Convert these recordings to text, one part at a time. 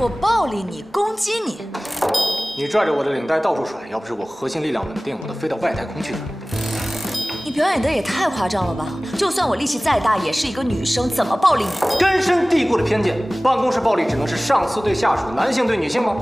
我暴力你，攻击你。你拽着我的领带到处甩，要不是我核心力量稳定，我都飞到外太空去了。你表演的也太夸张了吧！就算我力气再大，也是一个女生，怎么暴力你？根深蒂固的偏见，办公室暴力只能是上司对下属，男性对女性吗？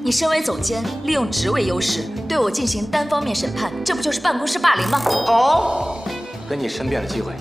你身为总监，利用职位优势对我进行单方面审判，这不就是办公室霸凌吗？好，给你申辩的机会，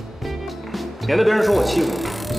免得别人说我欺负你。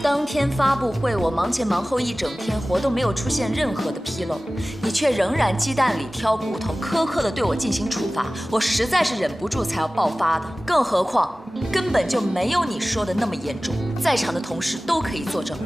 当天发布会，我忙前忙后一整天，活动没有出现任何的纰漏，你却仍然鸡蛋里挑骨头，苛刻的对我进行处罚，我实在是忍不住才要爆发的。更何况根本就没有你说的那么严重，在场的同事都可以作证。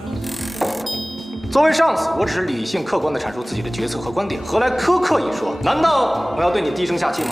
作为上司，我只是理性客观的阐述自己的决策和观点，何来苛刻一说？难道我要对你低声下气吗？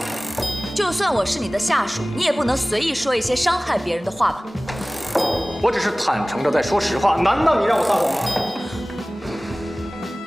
就算我是你的下属，你也不能随意说一些伤害别人的话吧？我只是坦诚的在说实话，难道你让我撒谎吗？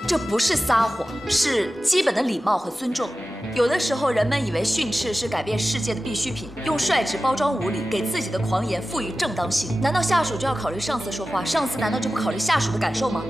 这不是撒谎，是基本的礼貌和尊重。有的时候，人们以为训斥是改变世界的必需品，用率直包装无理，给自己的狂言赋予正当性。难道下属就要考虑上司说话？上司难道就不考虑下属的感受吗？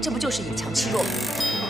这不就是以强欺弱吗？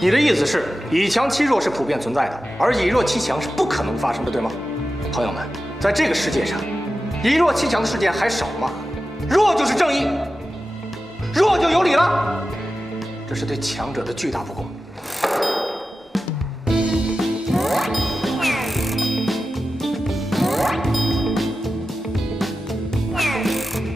你的意思是，以强欺弱是普遍存在的，而以弱欺强是不可能发生的，对吗？朋友们，在这个世界上，以弱欺强的事件还少吗？弱就是正义，弱就有理了，这是对强者的巨大不公。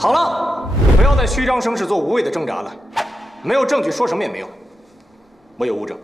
好了，不要再虚张声势做无谓的挣扎了。没有证据说什么也没用。我有物证，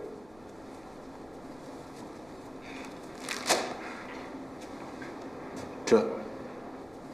这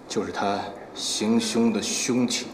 就是他行凶的凶器。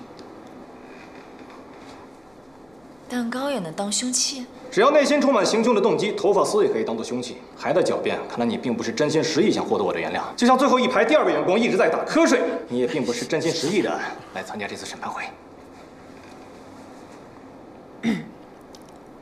蛋糕也能当凶器？只要内心充满行凶的动机，头发丝也可以当做凶器。还在狡辩，看来你并不是真心实意想获得我的原谅。就像最后一排第二位员工一直在打瞌睡，你也并不是真心实意的来参加这次审判会。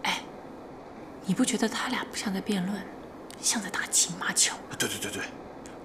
哎，你不觉得他俩不像在辩论，像在打情骂俏？对对对对，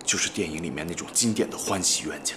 就是电影里面那种经典的欢喜冤家。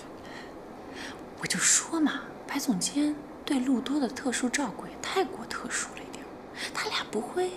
我就说嘛，白总监对路多的特殊照顾也太过特殊了一点，他俩不会。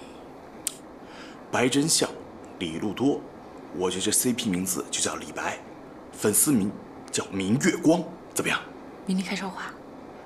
白真相，李路多，我觉得这 CP 名字就叫李白，粉丝名叫明月光，怎么样？明天开烧话。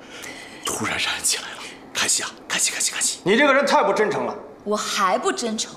突然燃起来了，开戏啊！开戏，开戏，开戏！你这个人太不真诚了。我还不真诚，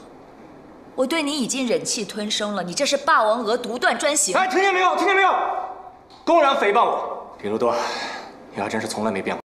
我对你已经忍气吞声了，你这是霸王鹅独断专行。哎，听见没有？听见没有？公然诽谤我，李路多，你还真是从来没变过。